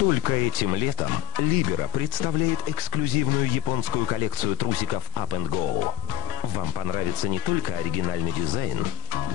Только этим летом Libera представляет эксклюзивную японскую коллекцию трусиков Up and Go. Вам понравится не только оригинальный дизайн,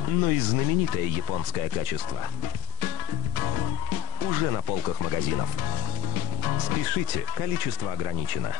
но и знаменитое японское качество. Уже на полках магазинов. Спешите, количество ограничено.